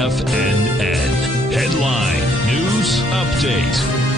FNN. Headline News Update.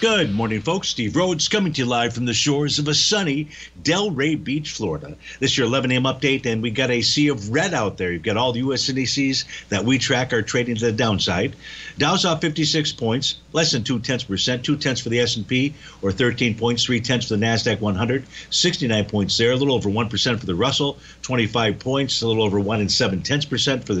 Good morning, folks. Steve Rhodes coming to you live from the shores of a sunny Delray Beach, Florida. This is your 11 a.m. update, and we got a sea of red out there. You've got all the U.S. indices that we track are trading to the downside. Dow's off 56 points, less than two tenths percent, two tenths for the S&P, or 13 points, three tenths for the Nasdaq 100, 69 points there, a little over one percent for the Russell, 25 points, a little over one and seven tenths percent for the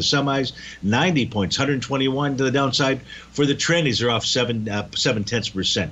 semis, 90 points, 121 to the downside for the trannies. Are off seven uh, seven tenths percent.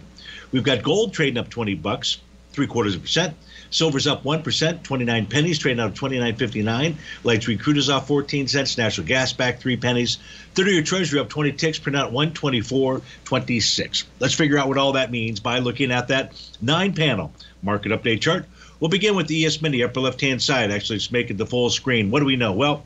We've got gold trading up 20 bucks, three quarters of a percent. Silver's up 1%, 29 pennies, trading out of 29.59. Light sweet crude is off 14 cents. Natural gas back 3 pennies. 30 year treasury up 20 ticks, print out 124.26. Let's figure out what all that means by looking at that nine panel market update chart. We'll begin with the ES Mini, upper left hand side. Actually, it's making the full screen. What do we know? Well,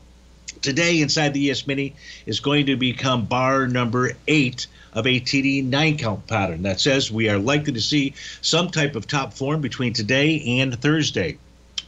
today inside the ES Mini is going to become bar number eight of a TD nine count pattern. That says we are likely to see some type of top form between today and Thursday.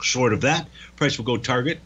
Short of that, price will go target.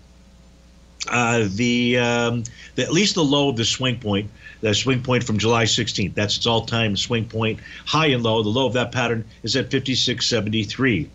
Uh, the, um, the at least the low of the swing point, the swing point from July 16th. That's its all-time swing point, high and low. The low of that pattern is at 56.73.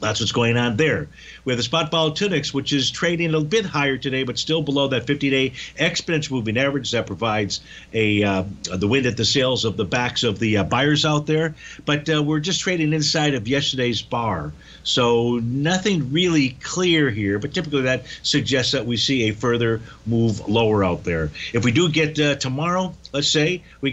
That's what's going on there. We have the spot volatility, which is trading a bit higher today, but still below that 50-day exponential moving average that provides a uh, the wind at the sails of the backs of the uh, buyers out there. But uh, we're just trading inside of yesterday's bar, so nothing really clear here. But typically that suggests that we see a further move lower out there. If we do get uh, tomorrow, let's say we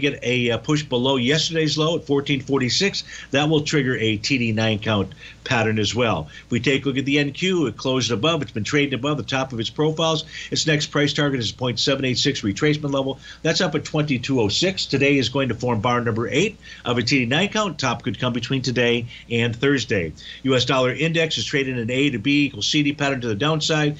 get a uh, push below yesterday's low at 1446, that will trigger a TD9 count pattern as well. If we take a look at the NQ it closed above. It's been trading above the top of its profiles. Its next price target is 0.786 retracement level. That's up at 2206. Today is going to form bar number eight of a TD9 count. Top could come between today and Thursday. U.S. dollar index is trading an A to B equals CD pattern to the downside.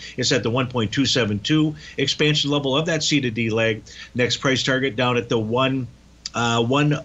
It's at the 1.272 expansion level of that C to D leg. Next price target down at the one uh, 100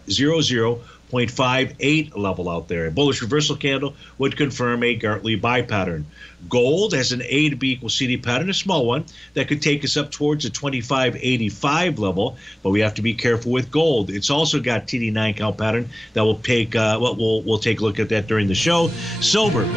0.58 level out there. A bullish reversal candle would confirm a Gartley buy pattern. Gold has an A to B equals CD pattern, a small one that could take us up towards the 25.85 level, but we have to be careful with gold. It's also got TD9 count pattern that will take. Uh, well, we'll we'll take a look at that during the show. Silver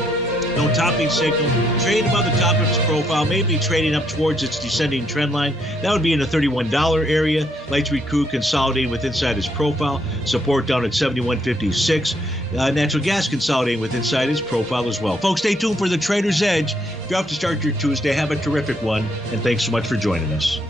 no topping signal. Trade above the top of its profile, maybe trading up towards its descending trend line. That would be in the $31 area. Light sweet crude consolidating with inside its profile. Support down at 71.56. Uh, natural gas consolidating with inside its profile as well. Folks, stay tuned for the Trader's Edge. You're off to start your Tuesday, have a terrific one, and thanks so much for joining us.